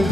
Her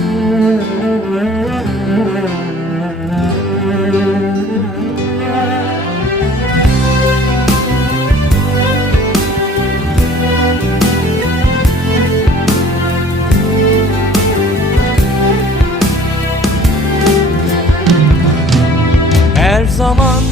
zaman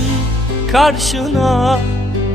karşına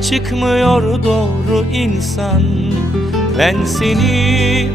çıkmıyor doğru insan. Ben seni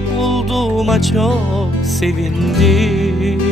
bulduğuma çok sevindim.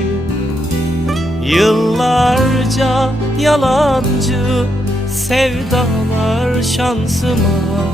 Yıllarca yalancı sevdalar şansıma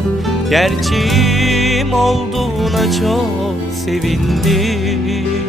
Gerçeğim olduğuna çok sevindim.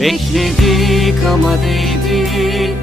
Bekledik ama değdi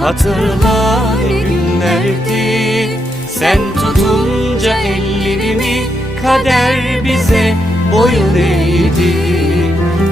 Hatırla ne günlerdi. Sen tutunca ellerimi Kader bize boyun eğdi.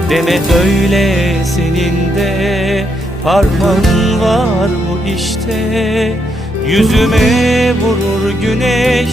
Deme öyle senin de Parmağın var bu işte. Yüzüme vurur güneş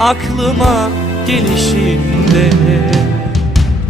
Aklıma gelişinde.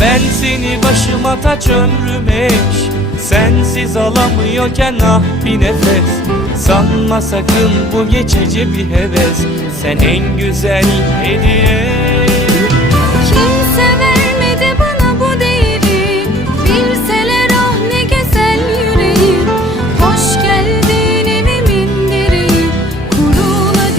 Ben seni başıma taç ömrüm eş Sensiz alamıyorken ah bir nefes. Sanma sakın bu geçici bir heves Sen en güzel hediye